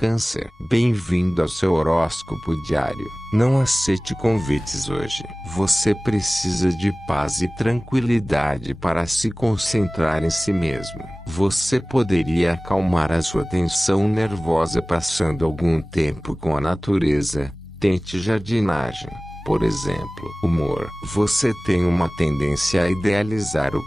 Câncer, bem-vindo ao seu horóscopo diário. Não aceite convites hoje. Você precisa de paz e tranquilidade para se concentrar em si mesmo. Você poderia acalmar a sua tensão nervosa passando algum tempo com a natureza. Tente jardinagem por exemplo, humor. Você tem uma tendência a idealizar o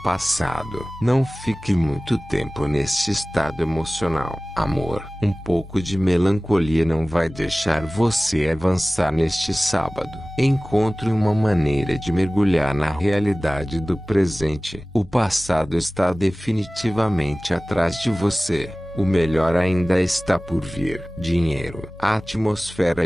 passado. Não fique muito tempo neste estado emocional. Amor, um pouco de melancolia não vai deixar você avançar neste sábado. Encontre uma maneira de mergulhar na realidade do presente. O passado está definitivamente atrás de você. O melhor ainda está por vir. Dinheiro. A atmosfera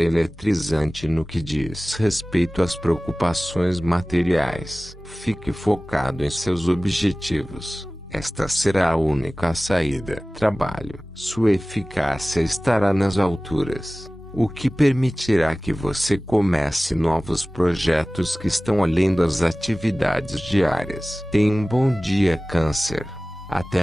eletrizante no que diz respeito às preocupações materiais. Fique focado em seus objetivos. Esta será a única saída. Trabalho. Sua eficácia estará nas alturas. O que permitirá que você comece novos projetos que estão além das atividades diárias. Tenha um bom dia, Câncer. Até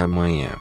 amanhã.